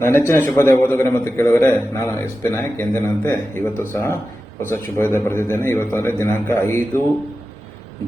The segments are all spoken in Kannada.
ನನ್ನ ನೆಚ್ಚಿನ ಶುಭೋದಯ ಓದುಗರೆ ಮತ್ತು ಕೇಳುವರೆ ನಾನು ಎಸ್ ಪಿ ನಾಯಕ್ ಎಂದಿನಂತೆ ಇವತ್ತು ಸಹ ಹೊಸ ಶುಭೋದಯ ಬರೆದಿದ್ದೇನೆ. ಇವತ್ತು ಅಂದರೆ ದಿನಾಂಕ ಐದು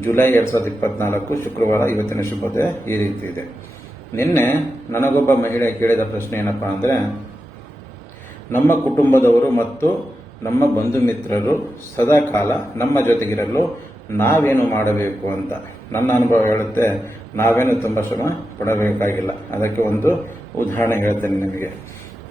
ಜುಲೈ ಎರಡ್ ಸಾವಿರದ ಇಪ್ಪತ್ನಾಲ್ಕು ಶುಕ್ರವಾರ ಇವತ್ತಿನ ಶುಭೋದಯ ಈ ರೀತಿ ಇದೆ. ನಿನ್ನೆ ನನಗೊಬ್ಬ ಮಹಿಳೆ ಕೇಳಿದ ಪ್ರಶ್ನೆ ಏನಪ್ಪಾ ಅಂದ್ರೆ, ನಮ್ಮ ಕುಟುಂಬದವರು ಮತ್ತು ನಮ್ಮ ಬಂಧು ಮಿತ್ರರು ಸದಾ ಕಾಲ ನಮ್ಮ ಜೊತೆಗಿರಲು ನಾವೇನು ಮಾಡಬೇಕು ಅಂತ ನನ್ನ ಅನುಭವ ಹೇಳುತ್ತೆ, ನಾವೇನು ತುಂಬ ಶ್ರಮ ಪಡಬೇಕಾಗಿಲ್ಲ. ಅದಕ್ಕೆ ಒಂದು ಉದಾಹರಣೆ ಹೇಳ್ತೇನೆ ನಿಮಗೆ.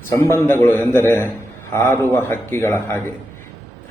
ಸಂಬಂಧಗಳು ಎಂದರೆ ಹಾರುವ ಹಕ್ಕಿಗಳ ಹಾಗೆ.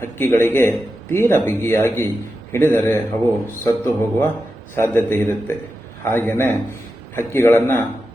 ಹಕ್ಕಿಗಳಿಗೆ ತೀರ ಬಿಗಿಯಾಗಿ ಹಿಡಿದರೆ ಅವು ಸತ್ತು ಹೋಗುವ ಸಾಧ್ಯತೆ ಇರುತ್ತೆ. ಹಾಗೆಯೇ ಹಕ್ಕಿಗಳನ್ನು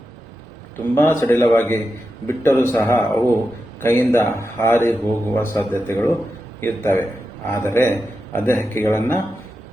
ತುಂಬಾ ಸಡಿಲವಾಗಿ ಬಿಟ್ಟರೂ ಸಹ ಅವು ಕೈಯಿಂದ ಹಾರಿ ಹೋಗುವ ಸಾಧ್ಯತೆಗಳು ಇರ್ತವೆ. ಆದರೆ ಅದೇ ಹಕ್ಕಿಗಳನ್ನು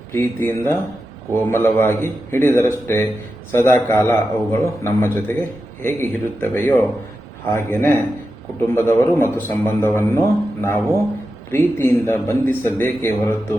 ಪ್ರೀತಿಯಿಂದ ಕೋಮಲವಾಗಿ ಹಿಡಿದರಷ್ಟೇ ಸದಾಕಾಲ ಅವುಗಳು ನಮ್ಮ ಜೊತೆಗೆ ಹೇಗೆ ಇರುತ್ತವೆಯೋ ಹಾಗೆಯೇ ಕುಟುಂಬದವರು ಮತ್ತು ಸಂಬಂಧವನ್ನು ನಾವು ಪ್ರೀತಿಯಿಂದ ಬಂಧಿಸಬೇಕೇ ಹೊರತು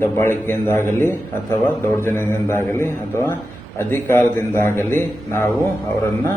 ದಬ್ಬಾಳಿಕೆಯಿಂದಾಗಲಿ ಅಥವಾ ದೌರ್ಜನ್ಯದಿಂದಾಗಲಿ ಅಥವಾ ಅಧಿಕಾರದಿಂದಾಗಲಿ ನಾವು ಅವರನ್ನ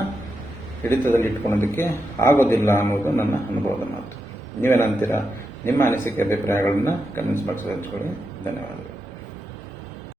ಹಿಡಿತದಲ್ಲಿ ಇಟ್ಕೊಳ್ಳೋದಕ್ಕೆ ಆಗೋದಿಲ್ಲ ಅನ್ನೋದು ನನ್ನ ಅನುಭವದ ಮಾತು. ನೀವೇನಂತೀರಾ? ನಿಮ್ಮ ಅನಿಸಿಕೆ, ಅಭಿಪ್ರಾಯಗಳನ್ನು ಕಮೆಂಟ್ಸ್ ಬಾಕ್ಸ್ ಹಂಚ್ಕೊಳ್ಳಿ. ಧನ್ಯವಾದಗಳು.